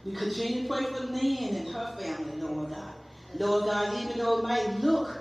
We continue to pray for Lynn and her family, Lord God. Lord God, even though it might look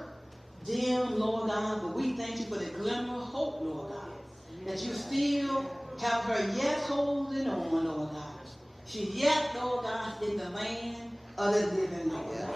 dim, Lord God, but we thank you for the glimmer of hope, Lord God, that you still have her yet holding on, Lord God. She's yet, Lord God, in the land of the living, Lord God.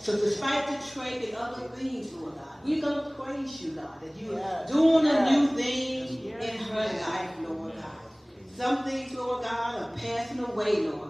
So despite the trade and other things, Lord God, we're going to praise you, God, that you are doing a new thing in her life, Lord God. Some things, Lord God, are passing away, Lord God.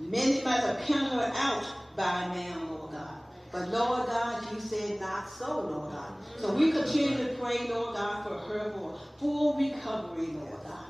Many might have counted her out by now, Lord God. But Lord God, you said not so, Lord God. So we continue to pray, Lord God, for her for full recovery, Lord God.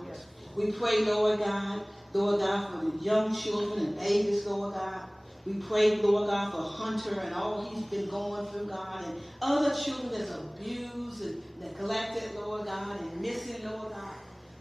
We pray, Lord God, Lord God, for the young children and babies, Lord God. We pray, Lord God, for Hunter and all he's been going through, God, and other children that's abused and neglected, Lord God, and missing, Lord God.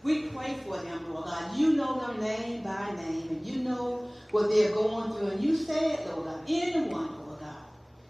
We pray for them, Lord God. You know them name by name, and you know what they're going through. And you said, Lord God, anyone, Lord God,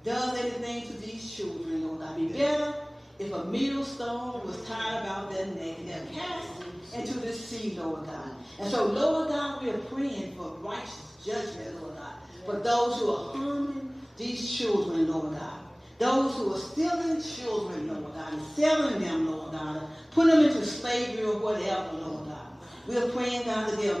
does anything to these children, Lord God, be better if a millstone was tied about their neck and they're cast into the sea, Lord God. And so, Lord God, we are praying for righteous judgment, Lord God, for those who are harming these children, Lord God. Those who are stealing children, Lord God, and selling them, Lord God, put them into slavery or whatever, Lord God. We are praying, God, that they'll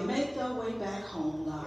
make their way back home, God.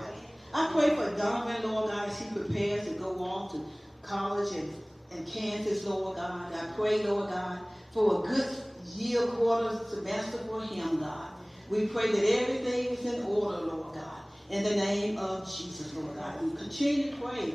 I pray for Donovan, Lord God, as he prepares to go off to college and, and Kansas, Lord God. I pray, Lord God, for a good year, quarter semester for him, God. We pray that everything is in order, Lord God. In the name of Jesus, Lord God. We continue to pray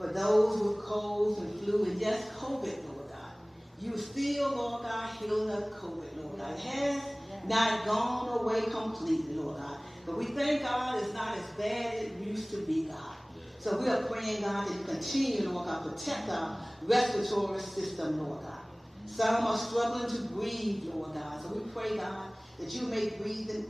for those with colds and flu and yes, COVID, Lord God. You still, Lord God, healing up COVID, Lord God. It has not gone away completely, Lord God. But we thank God it's not as bad as it used to be, God. So we are praying, God, that you continue, to, Lord God, protect our respiratory system, Lord God. Some are struggling to breathe, Lord God. So we pray, God, that you make breathing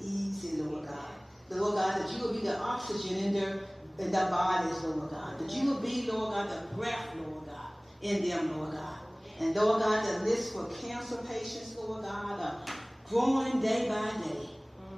easy, Lord God. The Lord God, that you will be the oxygen in their in their bodies, Lord God. That you will be, Lord God, the breath, Lord God, in them, Lord God. And Lord God, the list for cancer patients, Lord God, are growing day by day.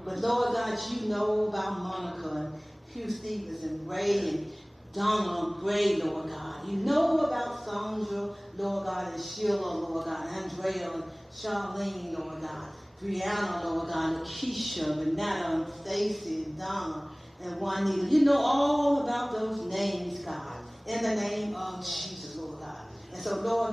But Lord God, you know about Monica and Hugh Stevens and Ray and Donald Gray, Lord God. You know about Sandra, Lord God, and Sheila, Lord God, Andrea and Charlene, Lord God. Brianna, Lord God, and Keisha, Renata, and Stacy, and Donna, and Juanita. You know all about those names, God, in the name of Jesus, Lord God. And so, Lord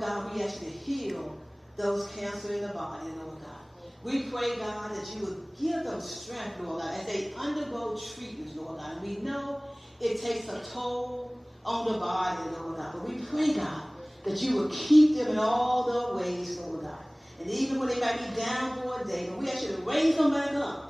God, we ask you to heal those cancer in the body, Lord God. We pray, God, that you would give them strength, Lord God, as they undergo treatments, Lord God. We know it takes a toll on the body, Lord God. But we pray, God, that you would keep them in all their ways, Lord God. And even when they might be down for a day, we ask you to raise them back up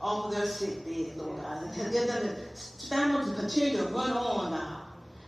off of their sick bed, Lord God. And get them to stand up to continue to run on, God.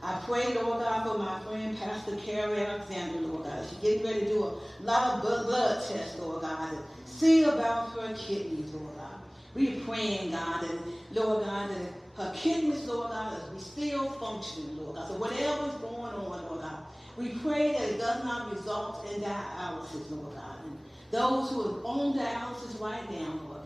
I pray, Lord God, for my friend Pastor Carrie Alexander, Lord God. She's getting ready to do a lot of blood, tests, Lord God, and see about her kidneys, Lord God. We're praying, God, that, Lord God, that her kidneys, Lord God, is still functioning, Lord God. So whatever's going on, Lord God, we pray that it does not result in dialysis, Lord God. And those who are on dialysis right now, Lord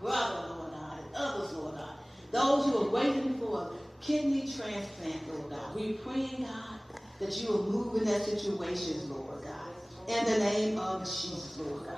brother, Lord God, and others, Lord God, those who are waiting for a kidney transplant, Lord God, we praying, God, that you will move in that situation, Lord God. In the name of Jesus, Lord God.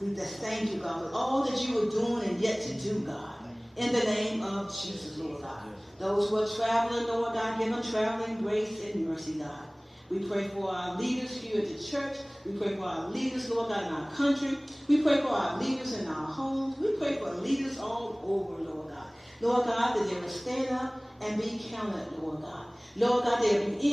We just thank you, God, for all that you are doing and yet to do, God. In the name of Jesus, Lord God. Those who are traveling, Lord God, give them traveling grace and mercy, God. We pray for our leaders here at the church. We pray for our leaders, Lord God, in our country. We pray for our leaders in our homes. We pray for leaders all over, Lord God. Lord God, that they will stand up and be counted, Lord God. Lord God, they'll be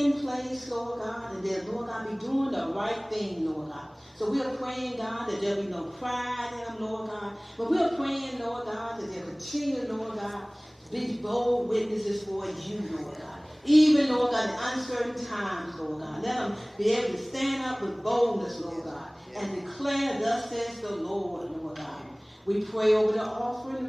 in place, Lord God, and they'll, Lord God, be doing the right thing, Lord God. So we are praying, God, that there'll be no pride in them, Lord God. But we are praying, Lord God, that they'll continue, Lord God, be bold witnesses for you, Lord God. Even, Lord God, in uncertain times, Lord God. Let them be able to stand up with boldness, Lord God, and declare, thus says the Lord, Lord God. We pray over the offering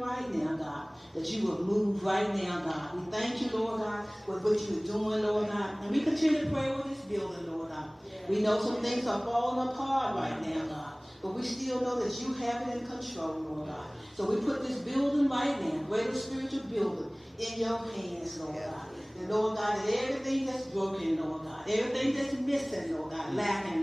right now, God, that you will move right now, God. We thank you, Lord God, for what you're doing, Lord God. And we continue to pray over this building, Lord God. We know some things are falling apart right now, God. But we still know that you have it in control, Lord God. So we put this building right now, greater spiritual building, in your hands, Lord God. Lord God, that everything that's broken, Lord God, everything that's missing, Lord God, lacking,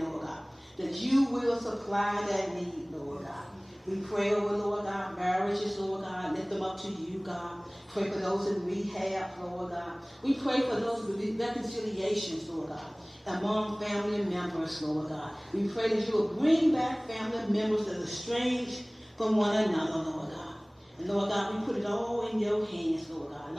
Lord God, that you will supply that need, Lord God. We pray over, Lord God, marriages, Lord God, lift them up to you, God. Pray for those in rehab, Lord God. We pray for those with reconciliations, Lord God, among family members, Lord God. We pray that you will bring back family members that are estranged from one another, Lord God. And Lord God, we put it all in your hands, Lord God. And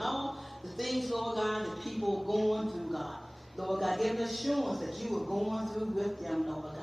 all the things, Lord God, that people are going through, God. Lord God, give them assurance that you are going through with them, Lord God.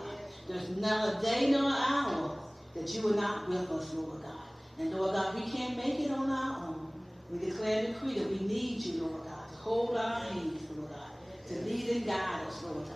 There's not a day nor an hour that you are not with us, Lord God. And Lord God, we can't make it on our own. We declare and decree that we need you, Lord God, to hold our hands, Lord God, to lead and guide us, Lord God.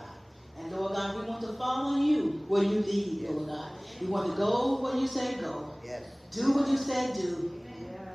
And Lord God, we want to follow you where you lead, Lord God. We want to go where you say go. Yes. Do what you said do.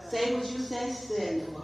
Say what you said say, Lord God.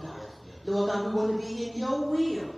Lord God, we want to be in your will.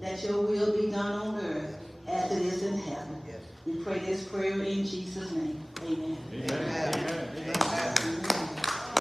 Let your will be done on earth as it is in heaven. We pray this prayer in Jesus' name. Amen. Amen. Amen. Amen.